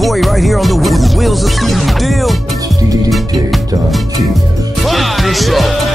boy right here on the wheels of Steve Deal. DJ Don Genius. This out.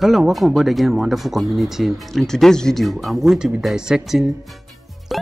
Hello and welcome aboard again wonderful community. In today's video, I'm going to be dissecting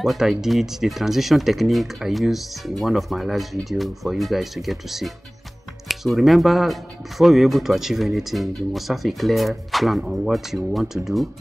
what I did, the transition technique I used in one of my last video for you guys to get to see. So remember, before you're able to achieve anything, you must have a clear plan on what you want to do.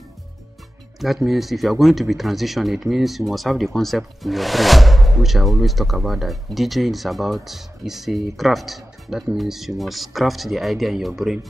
That means if you're going to be transitioning, it means you must have the concept in your brain, which I always talk about that DJing is about, it's a craft. That means you must craft the idea in your brain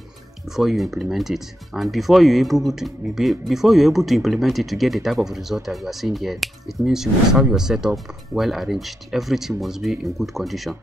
before you implement it. And before you're able to before you're able to implement it to get the type of result that you are seeing here it means you must have your setup well arranged. Everything must be in good condition.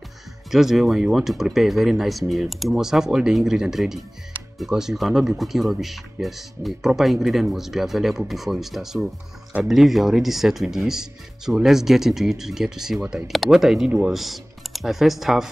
Just the way when you want to prepare a very nice meal you must have all the ingredients ready because you cannot be cooking rubbish. Yes the proper ingredient must be available before you start. So i believe you're already set with this. So let's get into it to get to see what i did. What i did was i first have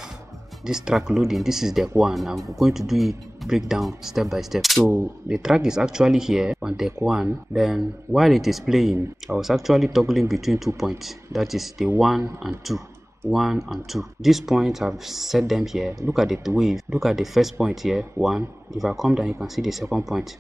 this track loading this is deck one. I'm going to do it breakdown step by step. So the track is actually here on deck one. Then while it is playing i was actually toggling between two points. That is the one and two. One and two. These points i've set them here. Look at the wave. Look at the first point here. One. If i come down you can see the second point.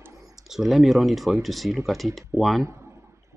So let me run it for you to see. Look at it. One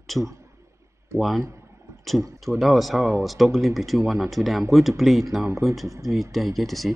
two. One two. So that was how i was toggling between one and two. Then i'm going to play it now. I'm going to do it there. You get to see.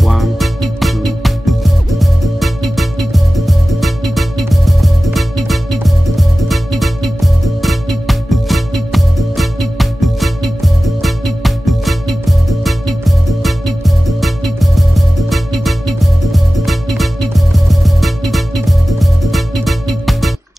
One two.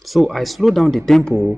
So i slow down the tempo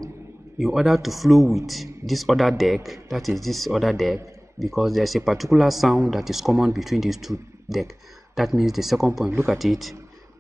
in order to flow with this other deck that is this other deck because there's a particular sound that is common between these two deck. That means the second point look at it.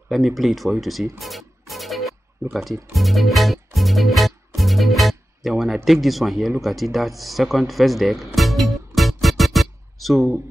Let me play it for you to see. Look at it. Then when i take this one here look at it that second first deck. So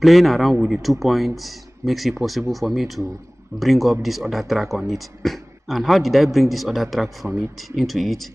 playing around with the two points makes it possible for me to bring up this other track on it. And how did i bring this other track from it into it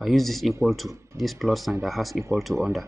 I use this equal to this plus sign that has equal to under.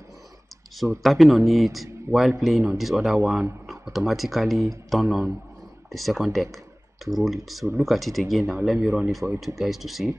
So tapping on it while playing on this other one automatically turn on the second deck to roll it. So look at it again now. Let me run it for you to guys to see.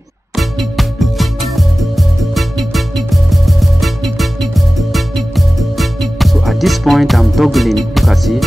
So at this point i'm toggling. Look at see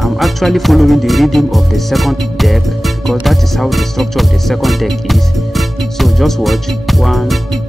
i'm actually following the rhythm of the second deck because that is how the structure of the second deck is. So just watch. One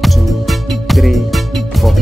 three four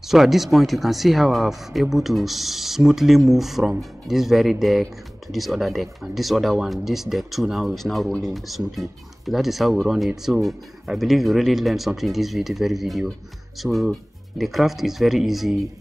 so at this point you can see how i've able to smoothly move from this very deck to this other deck. And this other one this deck 2 now is now rolling smoothly. So that is how we run it. So i believe you really learned something in this video very video. So the craft is very easy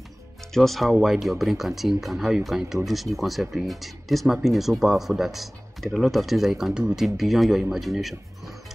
just how wide your brain can think and how you can introduce new concept to it. This mapping is so powerful that there are a lot of things that you can do with it beyond your imagination.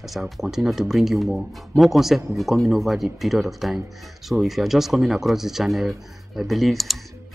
As i continue to bring you more more concept will be coming over the period of time. So if you are just coming across the channel i believe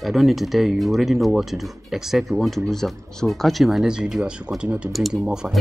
i don't need to tell you you already know what to do except you want to lose up. So catch you in my next video as we continue to bring you more fire